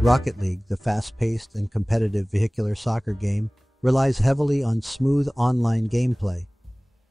Rocket League, the fast-paced and competitive vehicular soccer game, relies heavily on smooth online gameplay.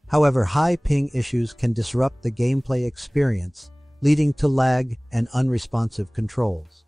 However, high ping issues can disrupt the gameplay experience, leading to lag and unresponsive controls.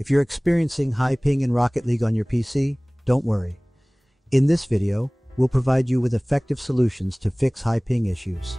If you're experiencing high ping in Rocket League on your PC, don't worry. In this video, we'll provide you with effective solutions to fix high ping issues.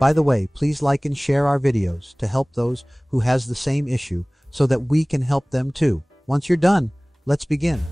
By the way, please like and share our videos to help those who has the same issue so that we can help them too. Once you're done, let's begin.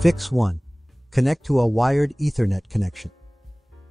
Fix 1. Connect to a wired Ethernet connection.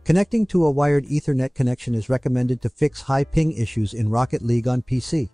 Connecting to a wired Ethernet connection is recommended to fix high ping issues in Rocket League on PC.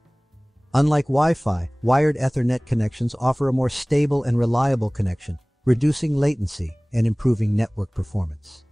Unlike Wi-Fi, wired Ethernet connections offer a more stable and reliable connection reducing latency and improving network performance.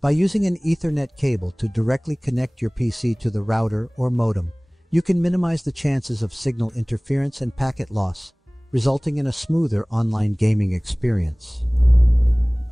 By using an Ethernet cable to directly connect your PC to the router or modem, you can minimize the chances of signal interference and packet loss, resulting in a smoother online gaming experience.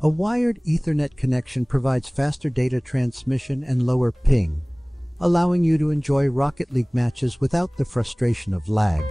A wired Ethernet connection provides faster data transmission and lower ping, allowing you to enjoy Rocket League matches without the frustration of lag.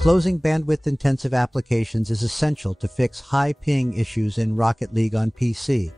Closing bandwidth-intensive applications is essential to fix high ping issues in Rocket League on PC.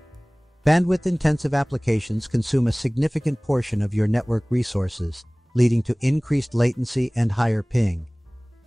Bandwidth-intensive applications consume a significant portion of your network resources, leading to increased latency and higher ping.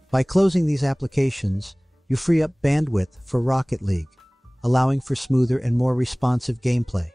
By closing these applications, you free up bandwidth for Rocket League, allowing for smoother and more responsive gameplay.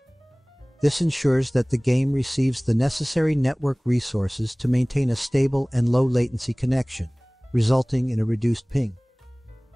This ensures that the game receives the necessary network resources to maintain a stable and low latency connection resulting in a reduced ping.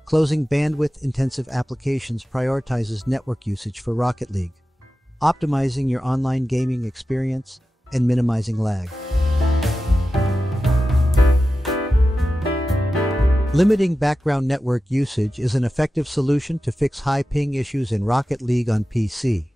Closing bandwidth-intensive applications prioritizes network usage for Rocket League, optimizing your online gaming experience and minimizing lag. Limiting background network usage is an effective solution to fix high ping issues in Rocket League on PC.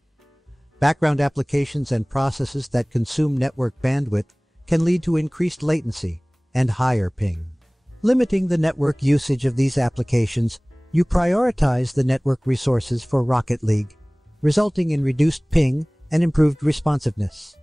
Background applications and processes that consume network bandwidth can lead to increased latency and higher ping. Limiting the network usage of these applications, you prioritize the network resources for Rocket League, resulting in reduced ping and improved responsiveness.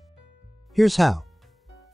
Here's how.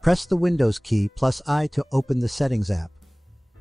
Press the Windows key plus I to open the Settings app.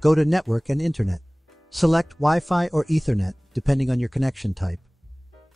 Go to Network and Internet. Select Wi-Fi or Ethernet, depending on your connection type.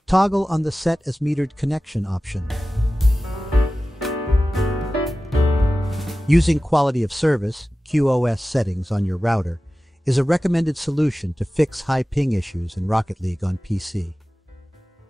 Toggle on the Set as Metered Connection option. Using Quality of Service, QoS settings on your router is a recommended solution to fix high ping issues in Rocket League on PC.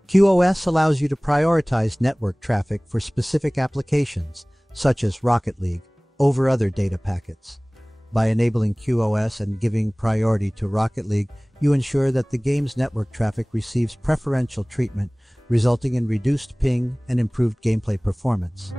QoS allows you to prioritize network traffic for specific applications, such as Rocket League, over other data packets. By enabling QoS and giving priority to Rocket League, you ensure that the game's network traffic receives preferential treatment, resulting in reduced ping and improved gameplay performance.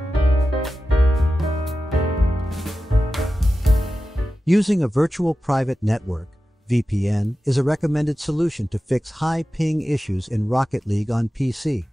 Using a virtual private network, VPN, is a recommended solution to fix high ping issues in Rocket League on PC.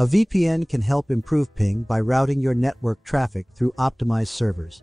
A VPN can help improve ping by routing your network traffic through optimized servers.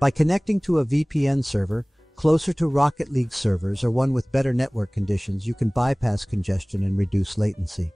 By connecting to a VPN server closer to Rocket League servers or one with better network conditions, you can bypass congestion and reduce latency.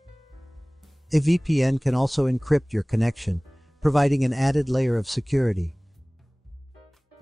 A VPN can also encrypt your connection, providing an added layer of security.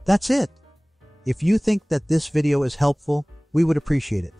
That's it. If you think that this video is helpful, we would appreciate it.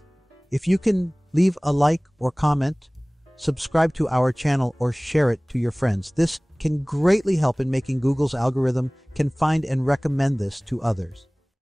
If you can leave a like or comment, subscribe to our channel or share it to your friends. This can greatly help in making Google's algorithm can find and recommend this to others.